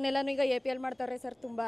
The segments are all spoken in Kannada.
ಅಂಥವ್ರನ್ನೆಲ್ಲನೂ ಈಗ ಎ ಪಿ ಎಲ್ ಮಾಡ್ತಾರೆ ಸರ್ ತುಂಬ.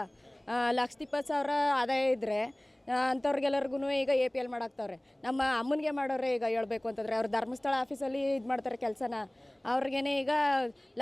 ಲಕ್ಷದ ಇಪ್ಪತ್ತು ಸಾವಿರ ಆದಾಯ ಇದ್ದರೆ ಅಂಥವ್ರಿಗೆಲ್ಲರಿಗೂ ಈಗ ಎ ಪಿ ಎಲ್ ಮಾಡಾಕ್ತವ್ರೆ. ನಮ್ಮ ಅಮ್ಮನಿಗೆ ಮಾಡೋರೆ ಈಗ ಹೇಳ್ಬೇಕು ಅಂತಂದರೆ ಅವ್ರು ಧರ್ಮಸ್ಥಳ ಆಫೀಸಲ್ಲಿ ಇದು ಮಾಡ್ತಾರೆ ಕೆಲಸನ. ಅವ್ರಿಗೇನೆ ಈಗ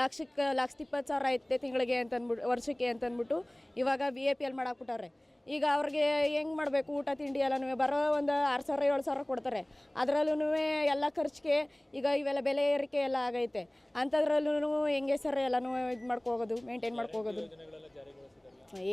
ಲಕ್ಷಕ್ಕೆ ಲಕ್ಷದ ಇಪ್ಪತ್ತು ಸಾವಿರ ಐತೆ ತಿಂಗಳಿಗೆ ಅಂತಂದ್ಬಿಟ್ಟು ವರ್ಷಕ್ಕೆ ಅಂತಂದ್ಬಿಟ್ಟು ಇವಾಗ ವಿ ಎ ಪಿ ಎಲ್ ಮಾಡಾಕ್ಬಿಟ್ಟವ್ರೆ. ಈಗ ಅವ್ರಿಗೆ ಹೆಂಗೆ ಮಾಡಬೇಕು? ಊಟ, ತಿಂಡಿ ಎಲ್ಲನೂ ಬರೋ ಒಂದು ಆರು ಸಾವಿರ, ಏಳು ಸಾವಿರ ಕೊಡ್ತಾರೆ. ಅದರಲ್ಲೂ ಎಲ್ಲ ಖರ್ಚಿಗೆ ಈಗ ಇವೆಲ್ಲ ಬೆಲೆ ಏರಿಕೆ ಎಲ್ಲ ಆಗೈತೆ. ಅಂಥದ್ರಲ್ಲೂ ಹೆಂಗೆ ಸರ್ ಎಲ್ಲನೂ ಇದು ಮಾಡ್ಕೋಗೋದು ಮೇಂಟೈನ್ ಮಾಡ್ಕೋಗೋದು.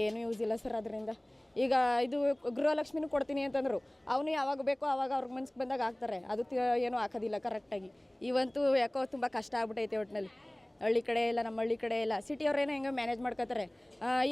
ಏನು ಯೂಸ್ ಇಲ್ಲ ಸರ್ ಅದರಿಂದ. ಈಗ ಇದು ಗೃಹಲಕ್ಷ್ಮಿನೂ ಕೊಡ್ತೀನಿ ಅಂತಂದರು. ಅವನು ಯಾವಾಗ ಬೇಕೋ ಆವಾಗ ಅವ್ರಿಗೆ ಮನ್ಸಿಗೆ ಬಂದಾಗ ಹಾಕ್ತಾರೆ. ಅದು ಏನೂ ಹಾಕೋದಿಲ್ಲ ಕರೆಕ್ಟಾಗಿ ಇವಂತೂ ಯಾಕೋ ತುಂಬ ಕಷ್ಟ ಆಗ್ಬಿಟ್ಟೈತೆ ಒಟ್ಟಿನಲ್ಲಿ ಹಳ್ಳಿ ಕಡೆ ಇಲ್ಲ, ನಮ್ಮ ಹಳ್ಳಿ ಕಡೆ ಇಲ್ಲ. ಸಿಟಿಯವ್ರೇನೋ ಹೆಂಗೆ ಮ್ಯಾನೇಜ್ ಮಾಡ್ಕೋತಾರೆ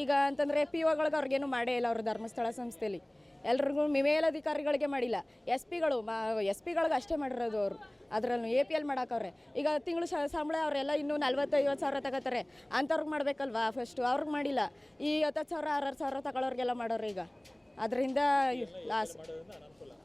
ಈಗ ಅಂತಂದರೆ ಪಿ ಒಗಳಿಗೆ ಅವ್ರಿಗೇನು ಮಾಡೇ ಇಲ್ಲ ಅವರು ಧರ್ಮಸ್ಥಳ ಸಂಸ್ಥೆಯಲ್ಲಿ ಎಲ್ರಿಗೂ ಮೇಲಧಿಕಾರಿಗಳಿಗೆ ಮಾಡಿಲ್ಲ. ಎಸ್ ಪಿಗಳು ಮಾ ಎಸ್ ಪಿಗಳಿಗೆ ಅಷ್ಟೇ ಮಾಡಿರೋದು ಅವರು. ಅದರಲ್ಲೂ ಎ ಪಿ ಎಲ್ ಮಾಡಾಕವ್ರೆ. ಈಗ ತಿಂಗಳು ಸಂಬಳ ಅವರೆಲ್ಲ ಇನ್ನೂ ನಲ್ವತ್ತು ಐವತ್ತು ಸಾವಿರ ತಗೋತಾರೆ. ಅಂಥವ್ರಿಗೆ ಮಾಡಬೇಕಲ್ವಾ ಫಸ್ಟು ಅವ್ರಿಗೆ ಮಾಡಿಲ್ಲ. ಈ ಹತ್ತತ್ತು ಸಾವಿರ ಆರಾರು ಸಾವಿರ ತಗೊಳ್ಳೋರಿಗೆಲ್ಲ ಮಾಡೋರು ಈಗ. ಅದರಿಂದ ಲಾಸ್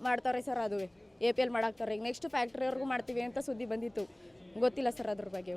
ಮಾಡ್ತಾರೆ ಸರ್ ಅದು ಎ ಪಿ ಎಲ್ ಮಾಡಾಕ್ತಾರೆ ಈಗ ನೆಕ್ಸ್ಟ್ ಫ್ಯಾಕ್ಟ್ರಿಯವ್ರಿಗೂ ಮಾಡ್ತೀವಿ ಅಂತ ಸುದ್ದಿ ಬಂದಿತ್ತು. ಗೊತ್ತಿಲ್ಲ ಸರ್ ಅದ್ರ ಬಗ್ಗೆ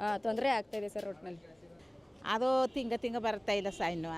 ಹಾಂ ತೊಂದರೆ ಆಗ್ತಾಯಿದೆ ಸರ್ ಒಟ್ಟಿನಲ್ಲಿ ಅದು ತಿಂಗ ತಿಂಗ ಬರ್ತಾ ಇಲ್ಲ ಸಹ ಇನ್ನು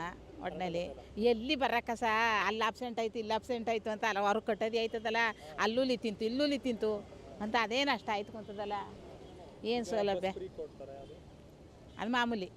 ಒಟ್ಟಿನಲ್ಲಿ ಎಲ್ಲಿ ಬರಕ್ಕ ಸಹ ಅಲ್ಲಿ ಅಬ್ಸೆಂಟ್ ಆಯ್ತು ಇಲ್ಲಿ ಅಬ್ಸೆಂಟ್ ಆಯ್ತು ಅಂತ ಅಲ್ಲ ಹೊರಗೆ ಕಟ್ಟೋದು ಆಯ್ತದಲ್ಲ. ಅಲ್ಲೂಲಿ ತಿಂತು ಇಲ್ಲೂಲಿ ತಿಂತು ಅಂತ ಅದೇನು ಅಷ್ಟ ಆಯ್ತು ಕುಂತದಲ್ಲ. ಏನು ಸೌಲಭ್ಯ? ಅದು ಮಾಮೂಲಿ.